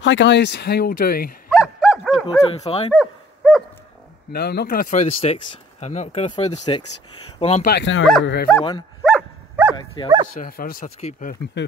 Hi guys, how you all doing? Hope all doing fine. No, I'm not going to throw the sticks. I'm not going to throw the sticks. Well, I'm back now, everyone. Back, yeah, I'll just, uh, I'll just have to keep uh,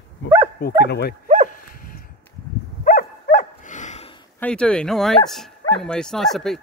walking away. How you doing? All right. Anyway, it's nice to be.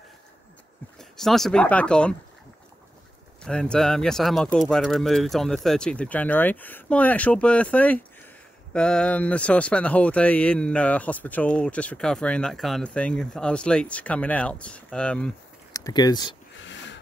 It's nice to be back on. And um, yes, I had my gallbladder removed on the 13th of January, my actual birthday. Um, so I spent the whole day in uh, hospital, just recovering, that kind of thing. I was late coming out um, because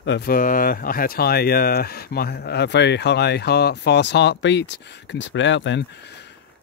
of uh, I had high, uh, my very high heart, fast heartbeat. Couldn't spit it out then,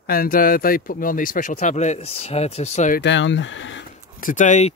and uh, they put me on these special tablets uh, to slow it down. Today,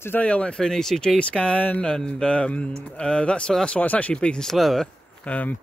today I went for an ECG scan, and um, uh, that's that's why it's actually beating slower. Um,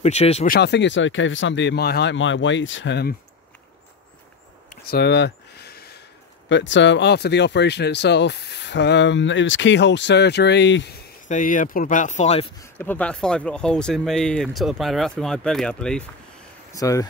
which is which I think is okay for somebody in my height, my weight. Um, so, uh, but uh, after the operation itself, um, it was keyhole surgery. They uh, put about five, they put about five little holes in me and took the bladder out through my belly, I believe. So,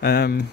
um,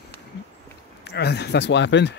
that's what happened.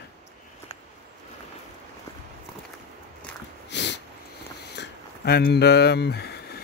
And um,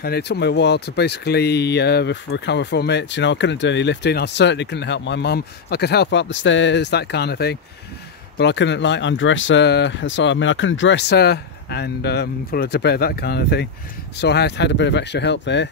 and it took me a while to basically uh, recover from it. You know, I couldn't do any lifting. I certainly couldn't help my mum. I could help her up the stairs, that kind of thing, but I couldn't like undress her. So I mean, I couldn't dress her and um, put her to bed, that kind of thing. So I had had a bit of extra help there,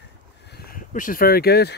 which is very good.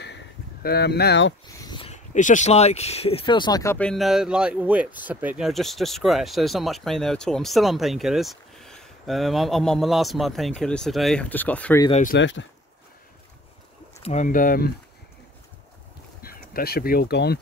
Um, now it's just like it feels like I've been uh, like whipped a bit, you know, just just scratched. So there's not much pain there at all. I'm still on painkillers. Um, I'm, on my last of my painkillers today. I've just got three of those left. And um, that should be all gone.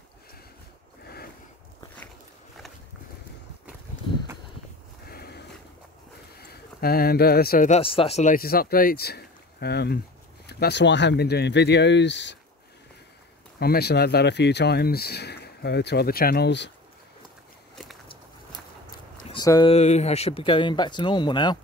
And uh, so that's that's the latest update. Um, that's why I haven't been doing videos. I mentioned that, that a few times uh, to other channels. So I should be going back to normal now.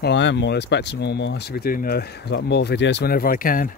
Well, I am more or less back to normal. I should be doing uh, like more videos whenever I can.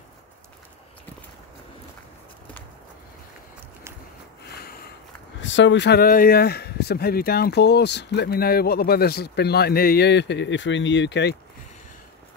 So we've had a uh, some heavy downpours. Let me know what the weather's been like near you if you're in the UK.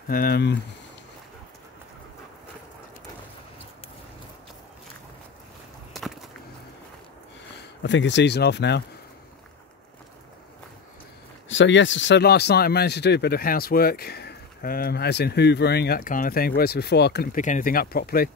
Um, I think it's easing off now. So yes, so last night I managed to do a bit of housework, um, as in hoovering, that kind of thing, whereas before I couldn't pick anything up properly.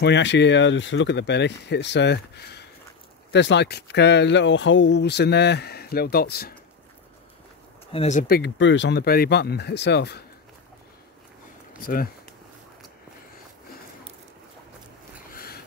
When you actually uh, look at the belly, it's uh, there's like uh, little holes in there, little dots, and there's a big bruise on the belly button itself. So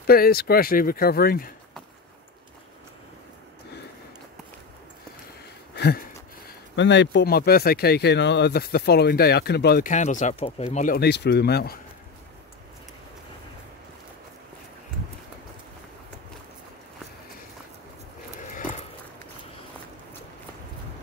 but it's gradually recovering. when they brought my birthday cake in uh, the, the, following day, I couldn't blow the candles out properly. My little niece blew them out.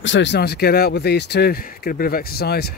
So it's nice to get out with these two, get a bit of exercise.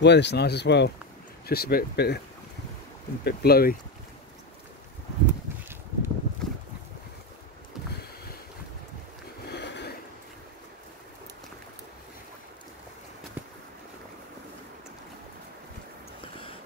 Weather's nice as well. Just a bit, bit, a bit blowy.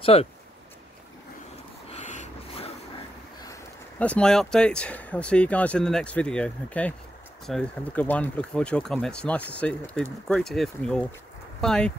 So, that's my update. I'll see you guys in the next video, okay? So have a good one. Looking forward to your comments. Nice to see. It's been great to hear from you all. Bye.